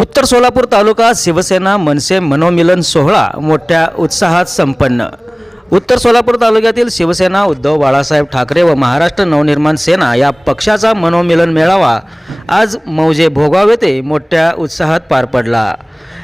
उत्तर सोलापूर तालुका शिवसेना मनसे मनोमिलन सोहळा मोठ्या उत्साहात संपन्न. उत्तर सोलापूर तालुक्यातील शिवसेना उद्धव बाळासाहेब ठाकरे व महाराष्ट्र नवनिर्माण सेना या पक्षाचा मनोमिलन मेळावा आज मौजे भोगाव येथे मोठ्या उत्साहात पार पडला.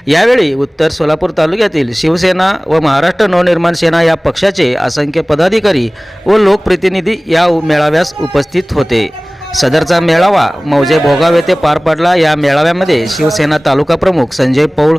यावेळी उत्तर सोलापूर तालुक्यातील शिवसेना व महाराष्ट्र नवनिर्माण सेना या पक्षाचे असंख्य पदाधिकारी व लोकप्रतिनिधी या मेळाव्यास उपस्थित होते. सदरचा मेळावा मौजे भोगाव येथे पार पडला. या मेळाव्यामध्ये शिवसेना तालुका प्रमुख संजय पौळ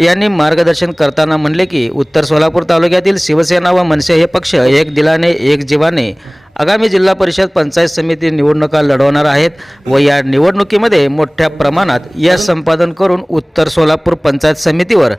यांनी मार्गदर्शन करताना म्हणले की उत्तर सोलापूर तालुक्यातील शिवसेना व मनसे हे पक्ष एक दिलाने एक जीवाने आगामी जिल्हा परिषद पंचायत समिती निवडणुका लढवणार आहेत व या निवडणुकीमध्ये मोठ्या प्रमाणात यश संपादन करून उत्तर सोलापूर पंचायत समितीवर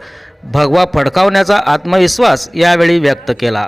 भगवा फडकावण्याचा आत्मविश्वास यावेळी व्यक्त केला.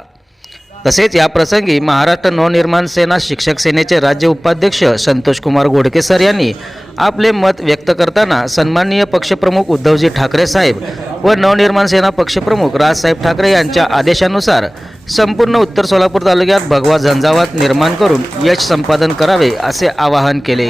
तसेच या प्रसंगी महाराष्ट्र नवनिर्माण सेना शिक्षक सेनेचे राज्य उपाध्यक्ष संतोष कुमार सर यांनी आपले मत व्यक्त करताना सन्माननीय पक्षप्रमुख उद्धवजी ठाकरे साहेब व नवनिर्माण सेना पक्षप्रमुख राजसाहेब ठाकरे यांच्या आदेशानुसार संपूर्ण उत्तर सोलापूर तालुक्यात भगवा झंझावात निर्माण करून यश संपादन करावे असे आवाहन केले.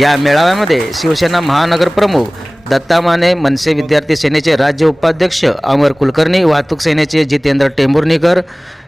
या मेळाव्यामध्ये शिवसेना महानगर प्रमुख दत्ता माने मनसे विद्यार्थी सेनेचे राज्य उपाध्यक्ष अमर कुलकर्णी वाहतूक सेनेचे जितेंद्र टेंभुर्णीकर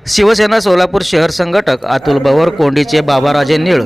शिवसेना सोलापूर शहर संघटक अतुल बवर कोंडीचे बाबाराजे निळ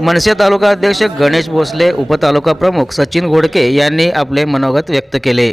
मनसे तालुका अध्यक्ष गणेश भोसले उपतालुका प्रमुख सचिन घोडके यांनी आपले मनोगत व्यक्त केले.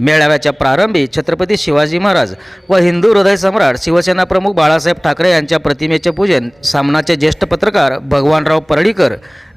मेळाव्याच्या प्रारंभी छत्रपती शिवाजी महाराज व हिंदू हृदय सम्राट शिवसेना प्रमुख बाळासाहेब ठाकरे यांच्या प्रतिमेचे पूजन सामनाचे ज्येष्ठ पत्रकार भगवानराव परळीकर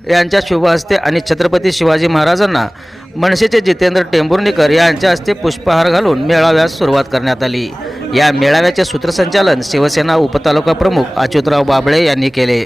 यांच्या शुभ हस्ते आणि छत्रपती शिवाजी महाराजांना मनसेचे जितेंद्र टेंभुर्णीकर यांच्या हस्ते पुष्पहार घालून मेळाव्यास सुरुवात करण्यात आली. या मेळाव्याचे सूत्रसंचालन शिवसेना उपतालुका प्रमुख अच्युतराव बाबळे यांनी केले.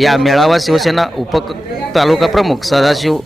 या मेळावा शिवसेना उप तालुका प्रमुख सदाशिव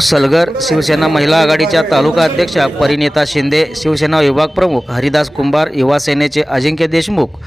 सलगर शिवसेना महिला आघाडीच्या तालुका अध्यक्षा परिणिता शिंदे शिवसेना विभाग प्रमुख हरिदास कुंभार युवा सेनेचे अजिंक्य देशमुख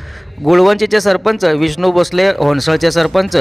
गुळवंचीचे सरपंच विष्णू भोसले होनसळचे सरपंच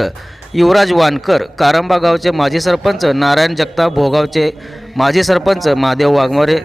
युवराज वानकर कारंबा गावचे माजी सरपंच नारायण जगताप भोगावचे माजी सरपंच महादेव वाघमारे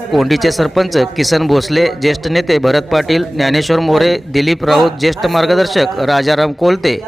कोंडीचे सरपंच किसन भोसले ज्येष्ठ नेते भरत पाटील ज्ञानेश्वर मोरे दिलीप राऊत ज्येष्ठ मार्गदर्शक राजाराम कोलते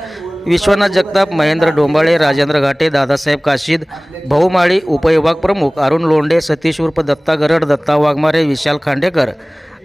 विश्वनाथ जगताप महेंद्र डोंबाळे राजेंद्र घाटे दादासाहेब काशीद भाऊ माळी उपविभाग प्रमुख अरुण लोंढे सतीश उर्फ दत्ता गरड दत्ता वाघमारे विशाल खांडेकर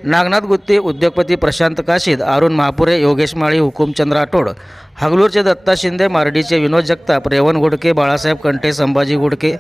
नागनाथ गुत्ते उद्योगपती प्रशांत काशीद अरुण महापुरे योगेश माळी हुकुमचंद्र राठोड हागलूरचे दत्ता शिंदे मारडीचे विनोद जगताप रेवण घोडके बाळासाहेब कंठे संभाजी घोडके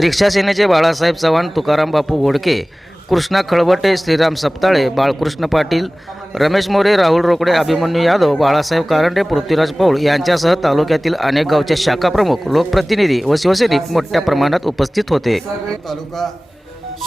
रिक्षासेनेचे बाळासाहेब चव्हाण तुकाराम बापू घोडके कृष्णा खळवटे श्रीराम सप्ताळे बाळकृष्ण पाटील रमेश मोरे राहुल रोकडे अभिमन्यू यादव बाळासाहेब कारंडे पृथ्वीराज पौळ यांच्यासह तालुक्यातील अनेक गावचे शाखा प्रमुख लोकप्रतिनिधी व शिवसैनिक मोठ्या प्रमाणात उपस्थित होते. तालुका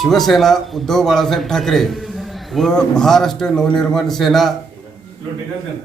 शिवसेना उद्धव बाळासाहेब ठाकरे व महाराष्ट्र नवनिर्माण सेना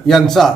यांचा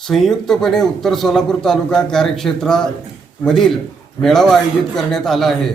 संयुक्तपणे उत्तर सोलापूर तालुका कार्यक्षेत्रामधील मेळावा आयोजित करण्यात आला आहे.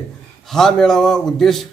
हा मेळावा उद्देश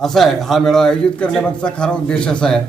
असा आहे हा मेळावा आयोजित करण्यामागचा खरा उद्देश असा आहे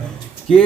की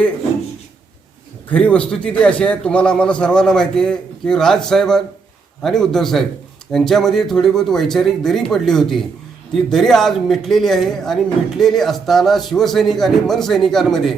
खरी वस्तुस्थिती अशी आहे तुम्हाला आम्हाला सर्वांना माहिती आहे की राजसाहेब आणि उद्धवसाहेब यांच्यामध्ये थोडी बहुत वैचारिक दरी पडली होती. ती दरी आज मिटलेली आहे आणि मिटलेली असताना शिवसैनिक आणि मनसैनिकांमध्ये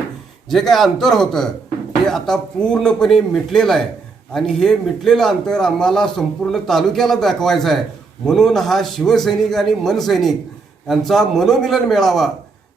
जे काय अंतर होतं ते आता पूर्णपणे मिटलेलं आहे. आणि हे मिटलेलं अंतर आम्हाला संपूर्ण तालुक्याला दाखवायचं आहे. म्हणून हा शिवसैनिक आणि मनसैनिक यांचा मनोमिलन मेळावा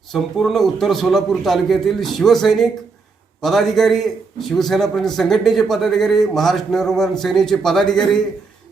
संपूर्ण उत्तर सोलापूर तालुक्यातील शिवसैनिक पदाधिकारी शिवसेना प्रणित संघटनेचे पदाधिकारी महाराष्ट्र नवनिर्माण सेनेचे पदाधिकारी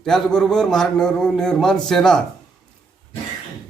त्याचबरोबर महाराष्ट्र नवनिर्माण सेना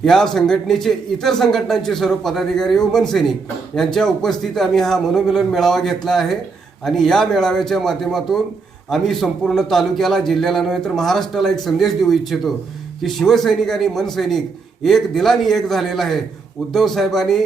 या संघटनेचे इतर संघटनांचे सर्व पदाधिकारी व मनसैनिक यांच्या उपस्थित आम्ही हा मनोमिलन मेळावा घेतला आहे. आणि या मेळाव्याच्या माध्यमातून आम्ही संपूर्ण तालुक्याला जिल्ह्याला नव्हे तर महाराष्ट्राला एक संदेश देऊ इच्छितो की शिवसैनिक आणि मनसैनिक एक दिलानी एक झालेला आहे. उद्धव साहेबांनी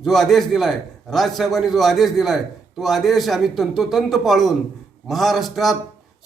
जो आदेश दिला आहे राजसाहेबांनी जो आदेश दिला आहे तो आदेश आम्ही तंतोतंत पाळून महाराष्ट्रात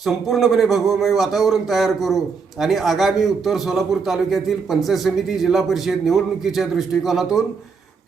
संपूर्णपणे भगवमय वातावरण तयार करू आणि आगामी उत्तर सोलापूर तालुक्यातील पंचायत समिती जिल्हा परिषद निवडणुकीच्या दृष्टिकोनातून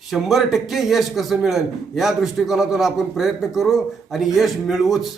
शंभर टक्के यश कसं मिळेल या दृष्टिकोनातून आपण प्रयत्न करू आणि यश मिळवूच.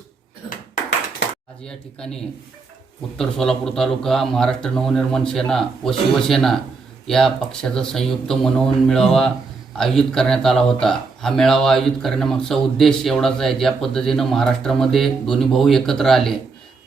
आज या ठिकाणी उत्तर सोलापूर तालुका महाराष्ट्र नवनिर्माण सेना व शिवसेना या पक्षाचा संयुक्त मनोन मेळावा आयोजित करण्यात आला होता. हा मेळावा आयोजित करण्यामागचा उद्देश एवढाच आहे ज्या पद्धतीनं महाराष्ट्रामध्ये दोन्ही भाऊ एकत्र आले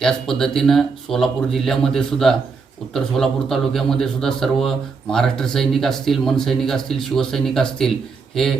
त्याच पद्धतीनं सोलापूर जिल्ह्यामध्ये सुद्धा उत्तर सोलापूर तालुक्यामध्ये सुद्धा सर्व महाराष्ट्र सैनिक असतील मनसैनिक असतील शिवसैनिक असतील हे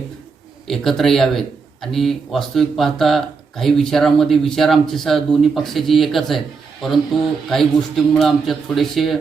एकत्र यावेत. आणि वास्तविक पाहता काही विचारामध्ये विचार आमचे स दोन्ही पक्षाचे एकच आहेत. परंतु काही गोष्टींमुळं आमच्यात थोडेसे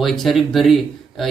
वैचारिक दरी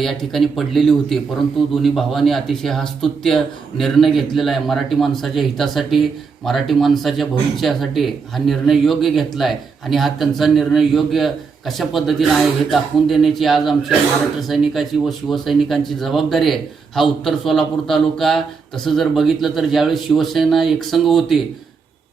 या ठिकाणी पडलेली होती. परंतु दोन्ही भावांनी अतिशय हा स्तुत्य निर्णय घेतलेला आहे. मराठी माणसाच्या हितासाठी मराठी माणसाच्या भविष्यासाठी हा निर्णय योग्य घेतला आहे आणि हा त्यांचा निर्णय योग्य कशा पद्धतीनं आहे हे दाखवून देण्याची आज आमच्या महाराष्ट्र सैनिकाची व शिवसैनिकांची जबाबदारी आहे. हा उत्तर सोलापूर तालुका तसं जर बघितलं तर ज्यावेळेस शिवसेना एकसंघ होती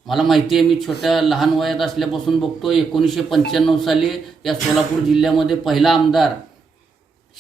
मला माहिती आहे मी छोट्या लहान वयात असल्यापासून बघतो एकोणीसशे पंच्याण्णव साली या सोलापूर जिल्ह्यामध्ये पहिला आमदार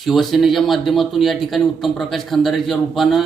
शिवसेनेच्या माध्यमातून या ठिकाणी उत्तम प्रकाश खंदारेच्या रूपानं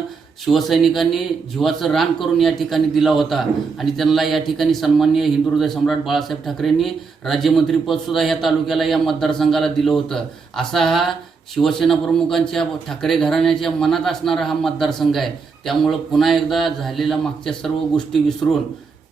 शिवसैनिकांनी जीवाचं रान करून या ठिकाणी दिला होता. आणि त्यांना या ठिकाणी सन्माननीय हिंदू हृदय सम्राट बाळासाहेब ठाकरेंनी राज्यमंत्रीपदसुद्धा ह्या या तालुक्याला या मतदारसंघाला दिलं होतं. असा हा शिवसेना प्रमुखांच्या ठाकरे घराण्याच्या मनात असणारा हा मतदारसंघ आहे. त्यामुळं पुन्हा एकदा झालेल्या मागच्या सर्व गोष्टी विसरून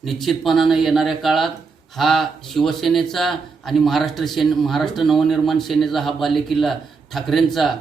निश्चितपणानं येणाऱ्या काळात हा शिवसेनेचा आणि महाराष्ट्र सेन महाराष्ट्र नवनिर्माण सेनेचा हा बालेकिल्ला ठाकरेंचा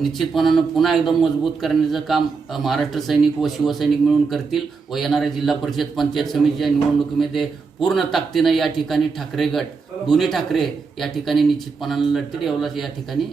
निश्चितपणानं पुन्हा एकदम मजबूत करण्याचं काम महाराष्ट्र सैनिक व शिवसैनिक मिळून करतील व येणाऱ्या जिल्हा परिषद पंचायत समितीच्या निवडणुकीमध्ये पूर्ण ताकदीनं या ठिकाणी ठाकरे गट दोन्ही ठाकरे या ठिकाणी निश्चितपणानं लढतील एवढाच या ठिकाणी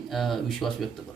विश्वास व्यक्त करतो.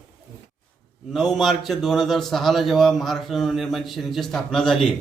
नऊ मार्च दोन हजार सहाला जेव्हा महाराष्ट्र नवनिर्माण सेनेची स्थापना झाली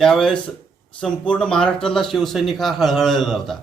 त्यावेळेस संपूर्ण महाराष्ट्रातला शिवसैनिक हा हळहळलेला होता.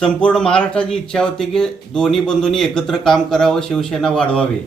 संपूर्ण महाराष्ट्राची इच्छा होती की दोन्ही बंधूंनी एकत्र काम करावं शिवसेना वाढवावी.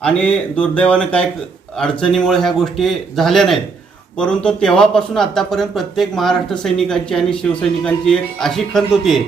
आणि दुर्दैवानं काय अडचणीमुळे ह्या गोष्टी झाल्या नाहीत. परंतु तेव्हापासून आतापर्यंत प्रत्येक महाराष्ट्र सैनिकांची आणि शिवसैनिकांची एक अशी खंत होती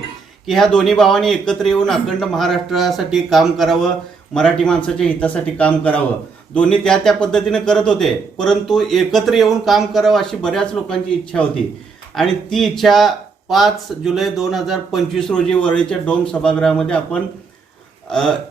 की ह्या दोन्ही भावांनी एकत्र येऊन अखंड महाराष्ट्रासाठी काम करावं मराठी माणसाच्या हितासाठी काम करावं. दोन्ही त्या त्या पद्धतीने करत होते. परंतु एकत्र येऊन काम करावं अशी बऱ्याच लोकांची इच्छा होती. आणि ती इच्छा पाच जुलै दोन हजार पंचवीस रोजी वरळीच्या डोम सभागृहामध्ये आपण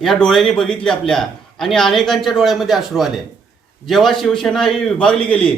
या डोळ्यांनी बघितली आपल्या. आणि अनेकांच्या डोळ्यामध्ये अश्रू आले. जेव्हा शिवसेना ही विभागली गेली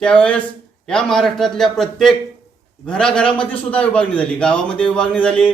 त्यावेळेस या महाराष्ट्रातल्या प्रत्येक घराघरामध्ये सुद्धा विभागणी झाली. गावामध्ये विभागणी झाली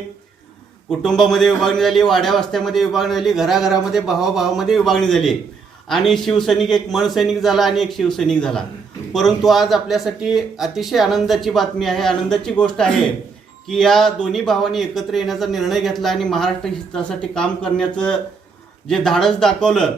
कुटुंबामध्ये विभागणी झाली वाड्या वस्त्यामध्ये विभागणी झाली घराघरामध्ये भावाभावामध्ये विभागणी झाली. आणि शिवसैनिक एक मनसैनिक झाला आणि एक शिवसैनिक झाला. परंतु आज आपल्यासाठी अतिशय आनंदाची बातमी आहे. आनंदाची गोष्ट आहे की या दोन्ही भावांनी एकत्र येण्याचा निर्णय घेतला आणि महाराष्ट्र हितासाठी काम करण्याचं जे धाडस दाखवलं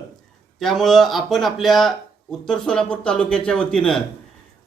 त्यामुळं आपण आपल्या उत्तर सोलापूर तालुक्याच्या वतीनं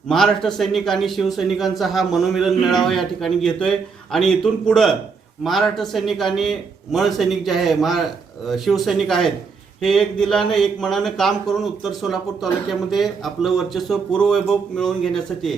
महाराष्ट्र सैनिक आणि शिवसैनिकांचा हा मनोमिलन मेळावा या ठिकाणी घेतोय. आणि इथून पुढं महाराष्ट्र सैनिक आणि मनसैनिक जे आहे महा शिवसैनिक आहेत हे एक दिलानं एक मनानं काम करून उत्तर सोलापूर तालुक्यामध्ये आपलं वर्चस्व पूर्ववैभव मिळवून घेण्यासाठी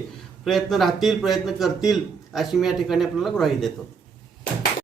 प्रयत्न राहतील प्रयत्न करतील अशी मी या ठिकाणी आपल्याला ग्वाही देतो.